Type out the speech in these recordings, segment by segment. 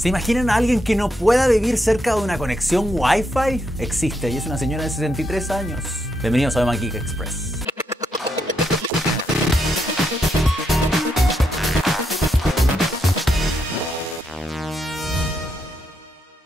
¿Se imaginan a alguien que no pueda vivir cerca de una conexión Wi-Fi? Existe y es una señora de 63 años. Bienvenidos a Geek Express.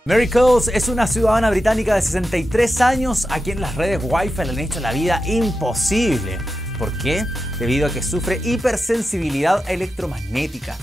Mary Coles es una ciudadana británica de 63 años a quien las redes Wi-Fi le han hecho la vida imposible. ¿Por qué? Debido a que sufre hipersensibilidad electromagnética.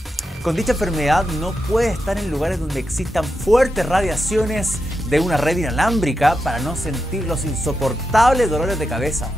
Con dicha enfermedad no puede estar en lugares donde existan fuertes radiaciones de una red inalámbrica para no sentir los insoportables dolores de cabeza.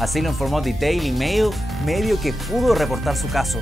Así lo informó The Daily Mail, medio que pudo reportar su caso.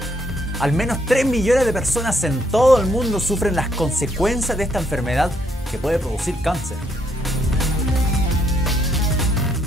Al menos 3 millones de personas en todo el mundo sufren las consecuencias de esta enfermedad que puede producir cáncer.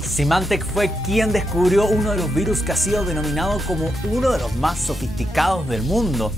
Symantec fue quien descubrió uno de los virus que ha sido denominado como uno de los más sofisticados del mundo.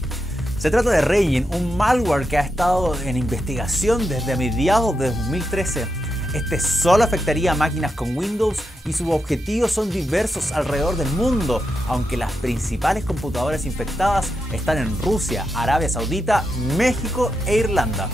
Se trata de Regin, un malware que ha estado en investigación desde mediados de 2013. Este solo afectaría a máquinas con Windows y sus objetivos son diversos alrededor del mundo, aunque las principales computadoras infectadas están en Rusia, Arabia Saudita, México e Irlanda.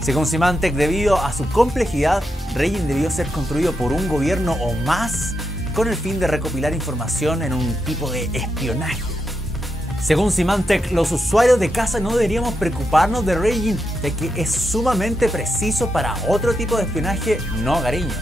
Según Symantec, debido a su complejidad, Regin debió ser construido por un gobierno o más con el fin de recopilar información en un tipo de espionaje. Según Symantec, los usuarios de casa no deberíamos preocuparnos de Regin, de que es sumamente preciso para otro tipo de espionaje no hogareño.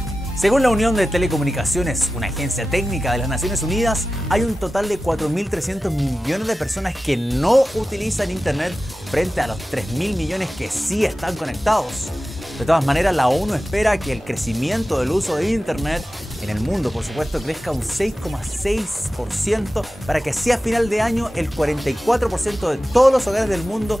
Según la Unión de Telecomunicaciones, una agencia técnica de las Naciones Unidas, hay un total de 4.300 millones de personas que no utilizan Internet frente a los 3.000 millones que sí están conectados. De todas maneras, la ONU espera que el crecimiento del uso de Internet en el mundo, por supuesto, crezca un 6,6% para que así a final de año el 44% de todos los hogares del mundo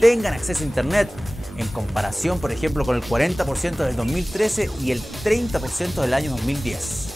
tengan acceso a Internet, en comparación, por ejemplo, con el 40% del 2013 y el 30% del año 2010.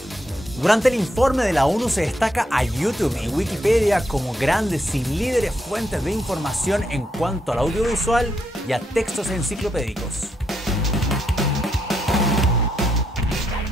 Durante el informe de la ONU se destaca a YouTube y Wikipedia como grandes y líderes fuentes de información en cuanto al audiovisual y a textos enciclopédicos.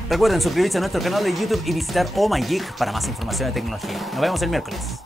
Recuerden suscribirse a nuestro canal de YouTube y visitar Oh My Geek para más información de tecnología. Nos vemos el miércoles.